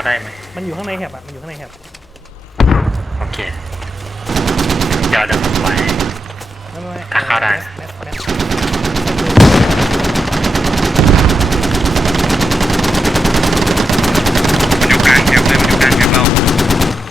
าได้ไหมมันอยู่ข้างในแฮบอะ มันอยู่ข้างในแฮบโอเคเดี๋ยวเดี๋ยวผมไว้ไม่ไม่ไม่ถ้าเข้าได้แมสแมสมันอยู่กลางแคมป์เลยมันอยู่กลางแคมป์เรา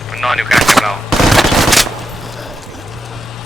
มันนอนอยู่กลางแคมป์เรา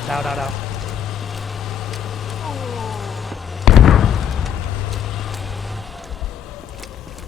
ดาวดาวดาว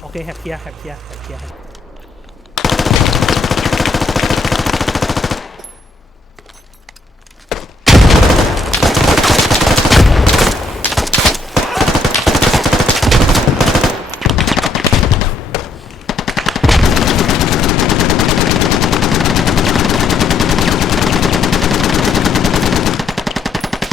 โอเคแฮบเคลียร์แฮบเคลียร์แฮบเคลียร์ในพุ่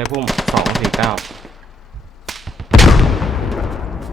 ในพุ่มสองสี่เก้า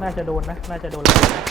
น่าจะโดนนะ น่าจะโดนแล้วนะ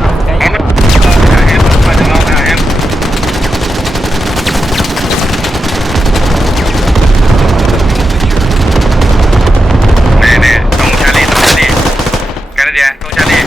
เอามันหาแอมมาถึงเราหาแอมแน่แน่ตรงชาลีตรงชาลีแคนาเดียตรงชาลี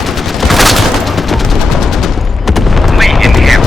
ไม่เห็นแอม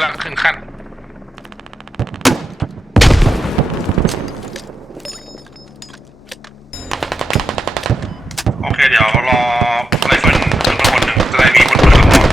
แล้วก็ขึ้นละขึ้นขั้น โอเค เดี๋ยวรอไรเฟิลถึงคนหนึ่งจะได้มีคนเปิดกระบอก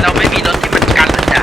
เราไม่มีรถที่มันกันเลยจ้ะ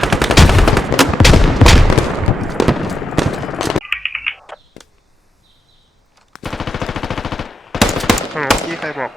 ฮัลโหลที่ใครบอก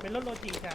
เป็นรถโลจิค่ะ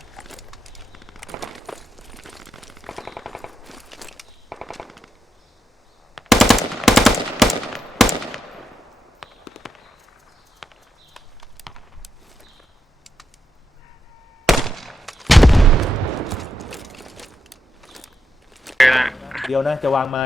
เดียวนะจะวางไม้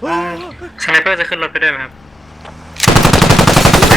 สไนเปอร์จะขึ้นรถไปด้วยไหมครับไ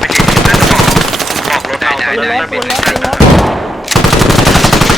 ม่ถึงน่าจะบอกบอกรถเราไปเลยไม่เป็นไร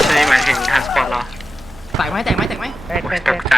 ใช่หมายถึงทางสปอร์ตเราแตกไหมแตกไหมแตกไหมแตกแตกแตกใจ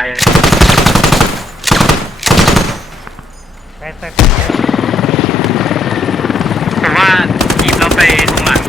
แตกแตก ผมว่าทีมเราไปตรงหลัง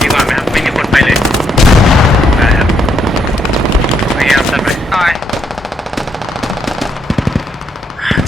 ดีกว่าไหมครับ ไม่มีคนไปเลยได้ครับไม่เอาจัดไปตาย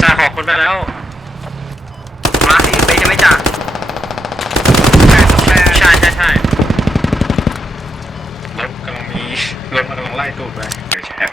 จ่าขอบคุณไปแล้ว มาสิไปใช่ไหมจ้ะ ใช่ใช่ใช่ รถกำลังมีรถกำลัง ไล่ตูดไปแอบ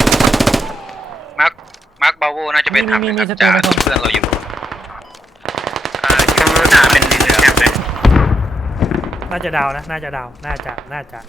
มาร์คมาร์คบาโวน่าจะเป็นทางนะครับจ้าที่เพื่อนเราอยู่อ่าเขาจ่าเป็นแอบเลยน่าจะดาวนะ น่าจะดาว น่าจะ น่าจะ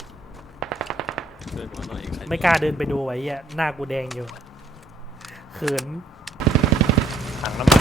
เดินหัวหน่อยใครไม่กล้าเดินไปดูไว้เหี้ยหน้ากูแดงอยู่เขินถังน้ำมัน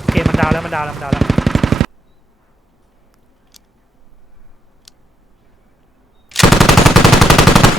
โอเคมันดาวแล้วมันดาวแล้วมันดาวแล้ว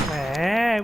แหม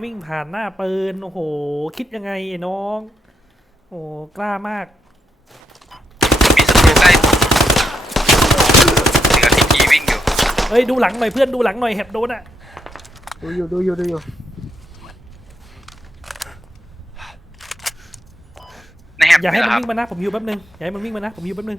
วิ่งผ่านหน้าปืนโอ้โห คิดยังไงไอ้น้อง โอ้กล้ามากมีศัตรูใกล้เหลือที่กีวิ่งอยู่เฮ้ยดูหลังหน่อยเพื่อนดูหลังหน่อยแฮบโดนอะดูอยู่ดูอยู่ดูอยู่ในแฮปอย่าให้มันครับวิ่งมานะผมอยู่แป๊บนึงอย่าให้มันวิ่งมานะผมอยู่แป๊บนึง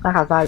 ใต้ขาซ้าย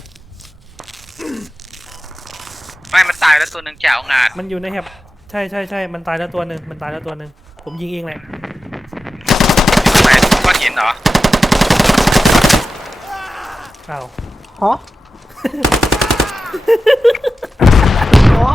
ไม่มันตายแล้วตัวหนึ่งแจ๋วงานมันอยู่ในแฮบ ใช่ใช่ใช่มันตายแล้วตัวหนึ่งมันตายแล้วตัวหนึ่งผมยิงเองแหละตรงไหนก้อนหินเหรออ้าวฮะฮะ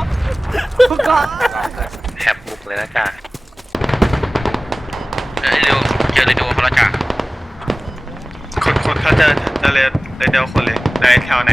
คุณก็แฮบบุกเลยนะจ่าเดี๋ยวดูเจอเลยดูเขาแล้วจ้าคนคนเขาจะจะเรียนเดียวคนเลยเลยแถวไหน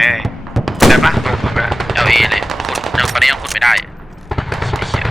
ได้ปะตรงสุดไปเอลเอเลยขุดยังตอนนี้ยังขุดไม่ได้ไอ้เหี้ย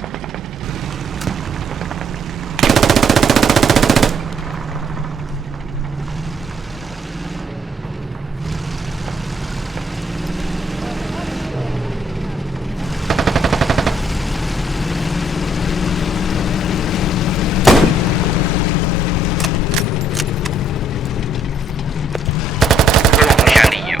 ระวังชาลีอยู่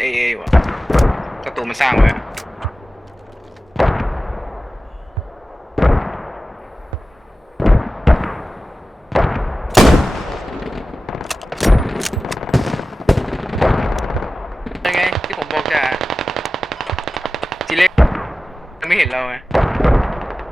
เอเออยู่อะประตูมันสร้างไว้อะ ยังไงที่ผมบอกจะทีเล็ก ยังไม่เห็นเราไง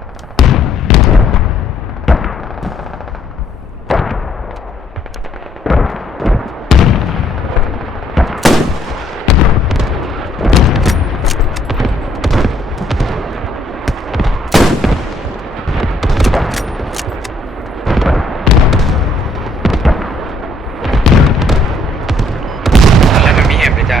อะไรมันมีเห็บเลยจ้า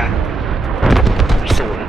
ศูนย์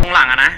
ตรงหลังอะนะ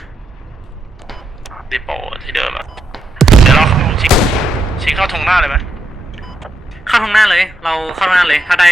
ดิโปที่เดิมอะเดี๋ยวเราชิงชิง เข้าทงหน้าเลยไหมเข้าทางหน้าเลย เราเข้าทางหน้าเลย ถ้าได้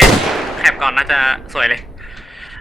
แคปก่อนน่าจะสวยเลย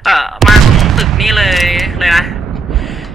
เอ่อมาตรงตึกนี้เลยเลยนะ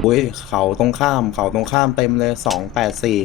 อุ้ยเขาตรงข้ามเขาตรงข้ามเต็มเลยสองแปดสี่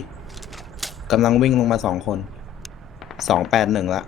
กำลังวิ่งลงมาสองคนสองแปดหนึ่งละ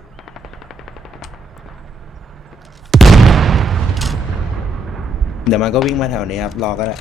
เดี๋ยวมันก็วิ่งมาแถวนี้ครับ รอก็ได้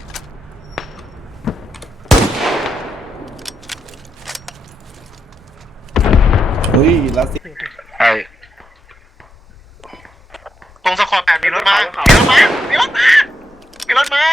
อุ้ยแล้วสิใช่ตรงสกอร์แปดมีรถมามีรถมามีรถมามีรถมา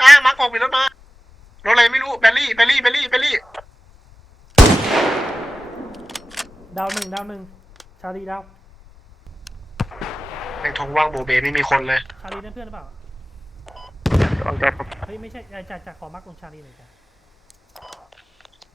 อ่ามาร์กบอกมีรถมารถอะไรไม่รู้แบลลี่แบลลี่แบลลี่แบลลี่ดาวหนึ่งดาวหนึ่งชาลีดาวในทงว่างโบเบไม่มีคนเลยชาลีนั่นเพื่อนหรือเปล่าเฮ้ยไม่ใช่จ่าจ่าขอมาร์กตรงชาลีหน่อยจ้ะ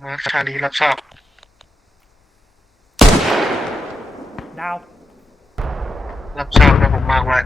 มาร์คชาลีรับทราบ ดาว รับทราบแล้วผมมาร์กไว้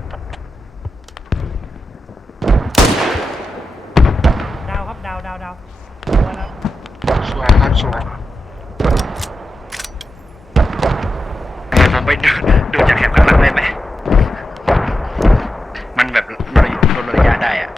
ดาวครับดาวดาวดาวตัวแล้วสวยครับสวยเดี๋ยวผมไปดูดูจากแคปข้างหลังได้ไหม มันแบบลดลดระยะได้อะ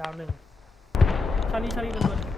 ดาวหนึ่ง ชาลีชาลีด่วนๆ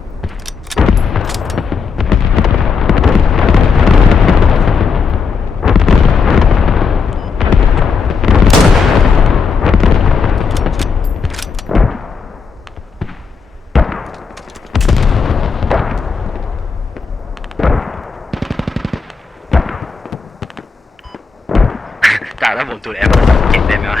จากแล้วผมตูดแอปเก็บได้ไหมวะ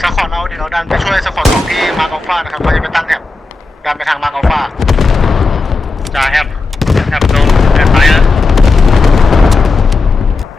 สควอต เราเดี๋ยวเราดันไปช่วยสควอตสองที่มาร์กอัลฟานะครับเราจะไปตั้งแถบดันไปทางมาร์กอัลฟาจ่าแฮปแฮปโดนแฮปไปนะ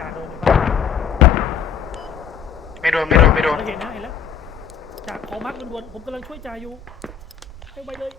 จ่าโดนหรือเปล่าไม่โดนไม่โดนไม่โดนเราเห็นนะเห็นแล้วจ่าขอมาร์กด่วนๆผมกำลังช่วยจ่าอยู่ให้ไปเลย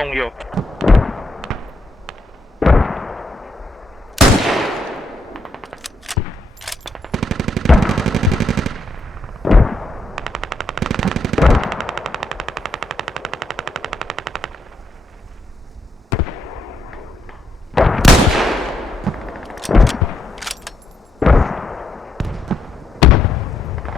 ลงอยู่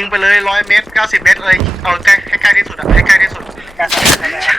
ยิงไปเลยร้อยเมตรเก้าสิบเมตรเลยเอาใกล้ให้ใกล้ที่สุดอะให้ใกล้ที่สุด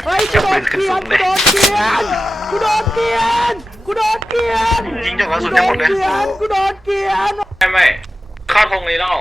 เฮ้ยกูโดนเกลียนกูโดนเกลียนกูโดนเกลียนกูโดนเกลียนยิงจนกระสุนจะหมดเลยกูโดนเกลียนกูโดนเกลียนไม่ไม่เข้าทงนี้แล้ว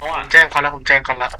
ผมแจ้งเขาแล้วผมแจ้งเขาแล้ว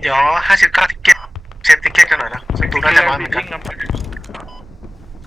เดี๋ยวห้าสิบเก้าติเก็ตเซฟติเก็ตกันหน่อยนะศัตรูน่าจะน้อยเหมือนกัน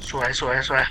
สวยสวยสวย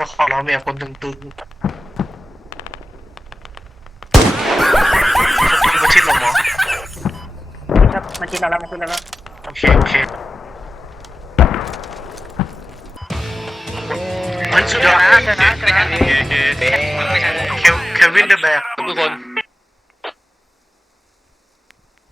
จ้าของเราเมียคนตึงๆมาชิดลงหมอครับมากินเราแล้วมากินเราแล้วโอเคโอเคเฮ้ยสุดยอดนะเคลเควินเดอะแบกทุกคน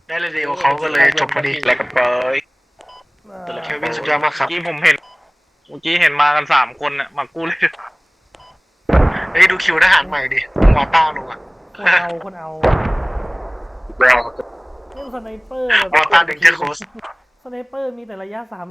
ได้เลยดีกว่าเขาก็เลยจบพอดีแลกกับเปยเควินสุดยอดมากครับเมื่อกี้ผมเห็น เมื่อกี้เห็นมากันสามคนน่ะมากู้เลยเฮ้ยดูคิวทหารใหม่ดิหมอต้าลงอะคนเอาคนเอาเล่นสไนเปอร์แบบวอต้าเดนเจอร์โคสสไนเปอร์มีแต่ระยะสาม